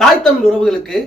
தாய் தமிழ் உறவுகளுக்கு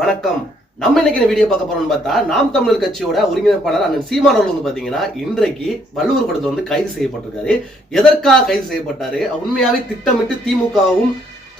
வணக்கம். நம்ம இன்னைக்கு வீடியோ பார்க்க போறோம்னு பார்த்தா நாம் தமிழர் கட்சியோட ஒருங்கிணைப்பாளர் அண்ணன் சீமான் அவர்கள் வந்து பாத்தீங்கன்னா இன்றைக்கு வள்ளுவர் கூடத்தில் வந்து கைது செய்யப்பட்டிருக்காரு. எதற்காக கைது செய்யப்பட்டாரு? உண்மையாவே திட்டமிட்டு திமுகவும்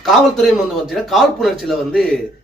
காவல்துறையும் வந்து பார்த்தீங்கன்னா காழ்ப்புணர்ச்சியில வந்து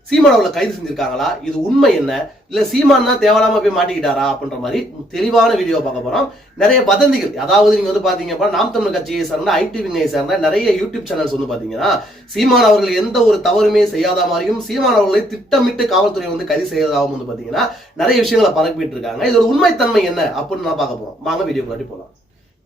சீமான் கைது செஞ்சிருக்காங்களா? இது உண்மை என்ன? இல்ல சீமான் தான் தேவலாம போய் மாட்டிக்கிட்டாரா? அப்படின்ற மாதிரி தெளிவான வீடியோ பார்க்க போறோம். நிறைய வதந்திகள் அதாவது நீங்க வந்து பாத்தீங்க அப்படின்னா நாம் தமிழ் கட்சியை சார்ந்த ஐடி விங்கை சார்ந்த நிறைய யூடியூப் சேனல்ஸ் வந்து பாத்தீங்கன்னா சீமான் அவர்கள் எந்த ஒரு தவறுமே செய்யாத மாதிரியும் சீமான் அவர்களை திட்டமிட்டு காவல்துறை வந்து கைது செய்யறதாகவும் வந்து பாத்தீங்கன்னா நிறைய விஷயங்களை பரப்பிட்டு இருக்காங்க. இதோட உண்மைத்தன்மை என்ன? அப்படின்னு நான் பார்க்க போறோம். வாங்க வீடியோ முன்னாடி போலாம்.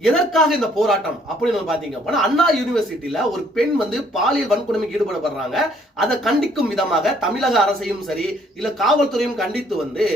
எதற்காக இந்த போராட்டம்? அப்படின்னு பாத்தீங்க அப்படின்னா அண்ணா யூனிவர்சிட்டியில ஒரு பெண் வந்து பாலியல் வன்கொடுமைக்கு ஈடுபடப்படுறாங்க. அதை கண்டிக்கும் விதமாக தமிழக அரசையும் சரி இல்ல காவல்துறையும் கண்டித்து வந்து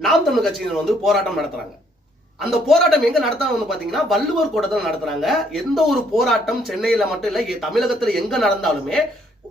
நாம் தமிழ் கட்சியினர் வந்து போராட்டம் நடத்துறாங்க. அந்த போராட்டம் எங்க நடத்தாங்க வந்து பாத்தீங்கன்னா வள்ளுவர் கூட்டத்தில் நடத்துறாங்க. எந்த ஒரு போராட்டம் சென்னையில மட்டும் இல்ல எ- தமிழகத்துல எங்க நடந்தாலுமே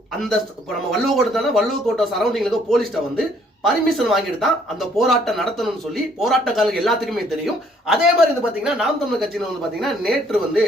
அந்த நம்ம வள்ளுவர் கோட்டத்தில் வள்ளுவர் கோட்டை சரௌண்டிங்ல போலீஸ்ட வந்து பர்மிஷன் வாங்கிட்டு தான் அந்த போராட்டம் நடத்தணும்னு சொல்லி போராட்டக்காரர்கள் எல்லாத்துக்குமே தெரியும். அதே மாதிரி வந்து பார்த்தீங்கன்னா நாம் தமிழர் கட்சியினர் வந்து பார்த்தீங்கன்னா நேற்று வந்து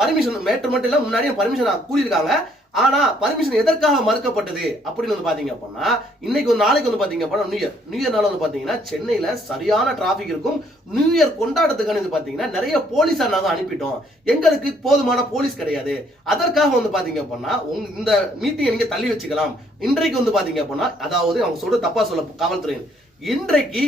பர்மிஷன் நேற்று மட்டும் இல்லை முன்னாடியே பர்மிஷன் கூறியிருக்காங்க. ஆனா பர்மிஷன் எதற்காக மறுக்கப்பட்டது அப்படின்னு வந்து பாத்தீங்க அப்படின்னா இன்னைக்கு ஒரு நாளைக்கு வந்து பாத்தீங்க அப்படின்னா நியூ இயர் நியூ இயர் வந்து பாத்தீங்கன்னா சென்னையில சரியான டிராபிக் இருக்கும். நியூ இயர் கொண்டாடத்துக்கான வந்து பாத்தீங்கன்னா நிறைய போலீஸா நாங்க அனுப்பிட்டோம். எங்களுக்கு போதுமான போலீஸ் கிடையாது. அதற்காக வந்து பாத்தீங்க அப்படின்னா உங்க இந்த மீட்டிங்கை நீங்க தள்ளி வச்சுக்கலாம். இன்றைக்கு வந்து பாத்தீங்க அப்படின்னா அதாவது அவங்க சொல்ற தப்பா சொல்ல காவல்துறை இன்றைக்கு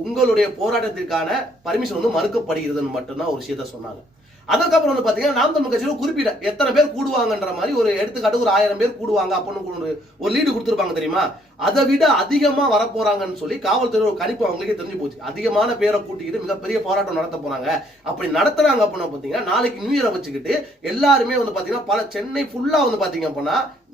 உங்களுடைய போராட்டத்திற்கான பர்மிஷன் வந்து மறுக்கப்படுகிறதுன்னு மட்டும்தான் ஒரு விஷயத்த சொன்னாங்க. அதுக்கப்புறம் வந்து பாத்தீங்கன்னா நாம் தமிழ் கட்சியில் குறிப்பிட எத்தனை பேர் கூடுவாங்கன்ற மாதிரி ஒரு எடுத்துக்காட்டு ஒரு ஆயிரம் பேர் கூடுவாங்க அப்படின்னு ஒரு- ஒரு லீடு கொடுத்துருப்பாங்க தெரியுமா? அதை விட அதிகமா வரப்போறாங்கன்னு சொல்லி காவல்துறை ஒரு கணிப்பு அவங்களுக்கே தெரிஞ்சு போச்சு. அதிகமான பேரை கூட்டிக்கிட்டு மிகப்பெரிய போராட்டம் நடத்த போறாங்க. அப்படி நடத்துறாங்க அப்படின்னா பாத்தீங்கன்னா நாளைக்கு நியூ இயரை வச்சுக்கிட்டு எல்லாருமே வந்து பாத்தீங்கன்னா பல சென்னை ஃபுல்லா வந்து பாத்தீங்க அப்படின்னா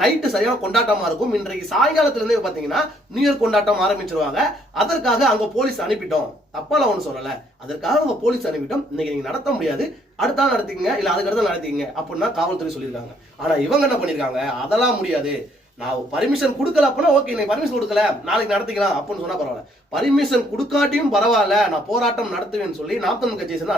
நைட்டு சரியான கொண்டாட்டமா இருக்கும். இன்றைக்கு சாயங்காலத்துல இருந்தே பாத்தீங்கன்னா நியூ இயர் கொண்டாட்டம் ஆரம்பிச்சிருவாங்க. அதற்காக அங்க போலீஸ் அனுப்பிட்டோம். தப்பால ஒண்ணு சொல்லல. அதற்காக அவங்க போலீஸ் அனுப்பிட்டோம். இன்னைக்கு நீங்க நடத்த முடியாது. அடுத்தா நடத்திக்கங்க. இல்ல அதுக்கு நடத்திக்கங்க. அப்படின்னா காவல்துறை சொல்லியிருக்காங்க. ஆனா இவங்க என்ன பண்ணிருக்காங்க அதெல்லாம் முடியாது. நான் பர்மிஷன் கொடுக்கல அப்படின்னா ஓகே நீ பர்மிஷன் கொடுக்கல நாளைக்கு நடத்திக்கலாம் அப்படின்னு சொன்னா பரவாயில்ல. பர்மிஷன் கொடுக்காட்டியும் பரவாயில்ல நான் போராட்டம் நடத்துவேன்னு சொல்லி நாற்பது கட்சியை சேர்ந்த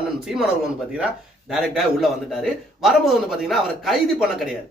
அண்ணன் சீமான் அவர்கள் வந்து பாத்தீங்கன்னா டைரக்டா உள்ள வந்துட்டாரு. வரும்போது வந்து பாத்தீங்கன்னா அவரை கைது பண்ண கிடையாது.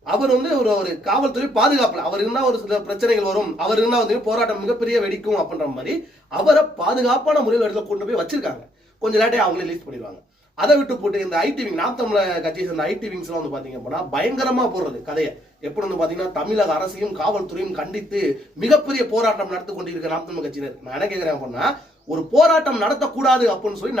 அவர் வந்து ஒரு ஒரு காவல்துறை பாதுகாப்புல அவர் இருந்தா ஒரு சில பிரச்சனைகள் வரும் அவர் இருந்தா வந்து போராட்டம் மிகப்பெரிய வெடிக்கும் அப்படின்ற மாதிரி அவரை பாதுகாப்பான முறையில் இடத்துல கொண்டு போய் வச்சிருக்காங்க. கொஞ்சம் லேட்டே அவங்களே ரிலீஸ் பண்ணிடுவாங்க. அதை விட்டு போட்டு இந்த ஐடி விங் நாம் தமிழர் கட்சியை சேர்ந்த ஐடி விங்ஸ்லாம் வந்து பாத்தீங்க அப்படின்னா பயங்கரமா போடுறது கதையை. எப்படி வந்து பாத்தீங்கன்னா தமிழக அரசையும் காவல்துறையும் கண்டித்து மிகப்பெரிய போராட்டம் நடத்தி கொண்டிருக்க நாம் தமிழ் கட்சியினர். நான் என்ன கேட்கிறேன் அப்படின்னா ஒரு போராட்டம் நடத்தக்கூடாது அப்படின்னு சொல்லி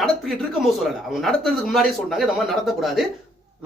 நடத்திக்கிட்டு இருக்கும் போது சொல்லல. அவங்க நடத்துறதுக்கு முன்னாடியே சொன்னாங்க இந்த மாதிரி நடத்தக்கூடாது.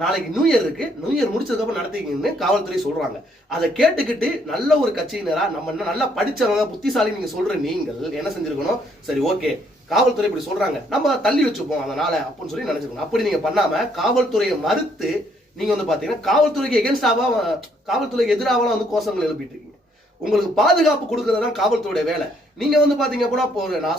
நாளைக்கு நியூ இயர் இருக்கு. நியூ இயர் முடிச்சதுக்கு அப்புறம் நடத்திக்கங்கன்னு காவல்துறை சொல்றாங்க. அதை கேட்டுக்கிட்டு நல்ல ஒரு கட்சியினரா நம்ம என்ன நல்லா படிச்சவங்க புத்திசாலி நீங்க சொல்ற நீங்கள் என்ன செஞ்சிருக்கணும்? சரி ஓகே. காவல்துறை இப்படி சொல்றாங்க. நம்ம தள்ளி வச்சுப்போம் அதனால அப்படின்னு சொல்லி நினைச்சுக்கணும் அப்படி நீங்க பண்ணாம காவல்துறையை மறுத்து நீங்க வந்து பாத்தீங்கன்னா காவல்துறைக்கு எகென்ஸ்டாவா காவல்துறைக்கு எதிராக வந்து கோஷங்கள் எழுப்பிட்டு இருக்கீங்க. உங்களுக்கு பாதுகாப்பு கொடுக்கறது தான் காவல்துறையுடைய வேலை. நீங்க வந்து பாத்தீங்க அப்படின்னா இப்போ நான்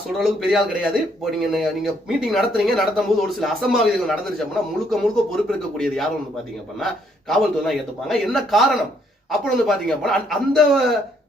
சொல்ற அளவுக்கு பெரிய ஆள் கிடையாது. இப்போ நீங்க நீங்க மீட்டிங் நடத்துறீங்க நடத்தும் போது ஒரு சில அசம்பாவிதங்கள் நடந்துருச்சு அப்படின்னா முழுக்க முழுக்க பொறுப்பேற்கக்கூடியது யாரும் வந்து பாத்தீங்க அப்படின்னா காவல்துறை தான் ஏத்துப்பாங்க. என்ன காரணம்? அப்புறம் வந்து பாத்தீங்க அப்படின்னா அந்த- அந்த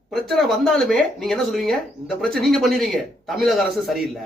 பிரச்சனை வந்தாலுமே நீங்க என்ன சொல்லுவீங்க? இந்த பிரச்சனை நீங்க பண்ணிடுவீங்க. தமிழக அரசு சரியில்லை.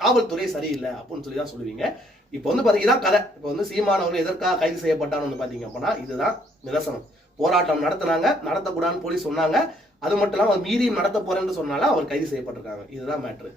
காவல்துறை சரியில்லை அப்படின்னு சொல்லி தான் சொல்லுவீங்க. இப்போ வந்து பார்த்தீங்கன்னா கதை. இப்போ வந்து சீமானவர்கள் எதற்காக கைது செய்யப்பட்டான்னு வந்து அப்படின்னா இதுதான் நிதர்சனம். போராட்டம் நடத்துனாங்க நடத்தக்கூடாதுன்னு போலீஸ் சொன்னாங்க. அது மட்டும் இல்லாமல் மீறி நடத்த போறேன்னு சொன்னால அவர் கைது செய்யப்பட்டிருக்காங்க. இதுதான் மேட்ரு